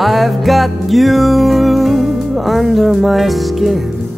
I've got you under my skin.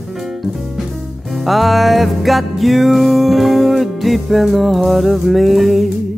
I've got you deep in the heart of me.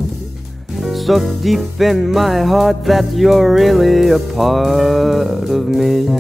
So deep in my heart that you're really a part of me.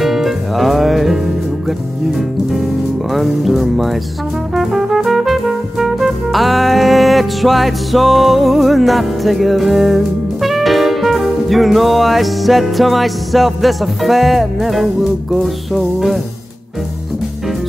I've got you under my skin. I tried so not to give in. You know, I said to myself, this affair never will go so well.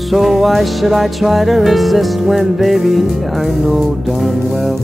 So why should I try to resist when, baby, I know darn well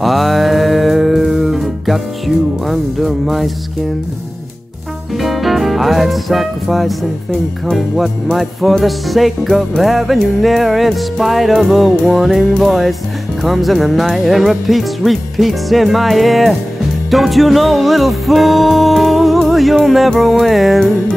I've got you under my skin? I'd sacrifice anything come what might for the sake of having you near in spite of a warning voice comes in the night and repeats, repeats in my ear Don't you know, little fool, you'll never win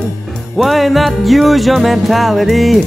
Why not use your mentality?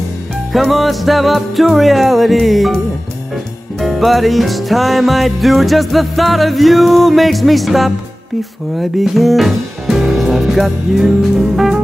Come on, step up to reality. But each time I do, just the thought of you makes me stop before I begin. I've got you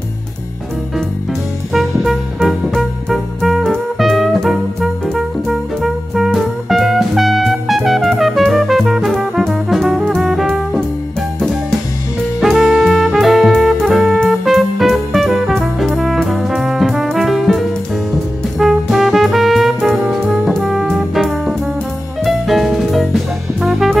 skin. I've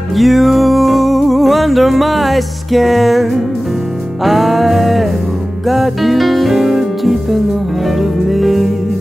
got you under my skin. I've got you deep in the heart of me.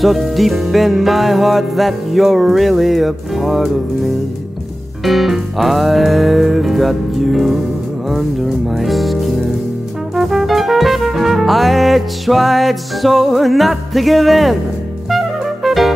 So deep in my heart that you're really a part of me. I've got you under my skin. I tried so not to give in.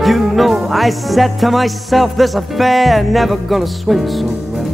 You know, I said to myself, this affair never gonna swing so well.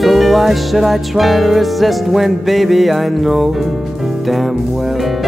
So why should I try to resist when, baby, I know damn well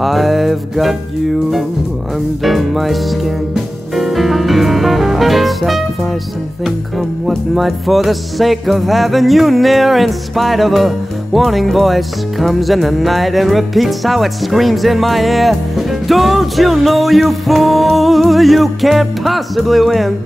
I've got you under my skin. You know, I'd sacrifice anything come what might for the sake of having you near, in spite of a warning voice comes in the night and repeats how it screams in my ear. Don't you know, you fool, you can't possibly win.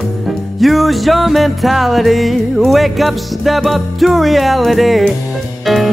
Use your mentality, wake up, step up to reality.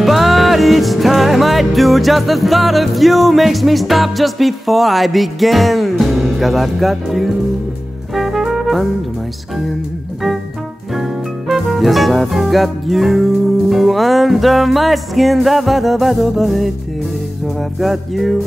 But each time I do, just the thought of you makes me stop just before I begin. Cause I've got you under my skin. Yes, I've got you under my skin. So I've got you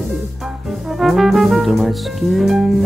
under my skin.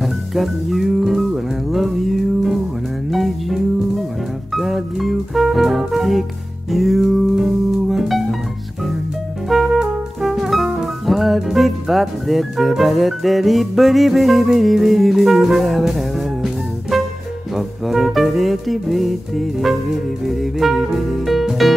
I've got you and I love you and I need you and I've got you and I'll take you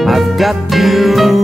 I've got you.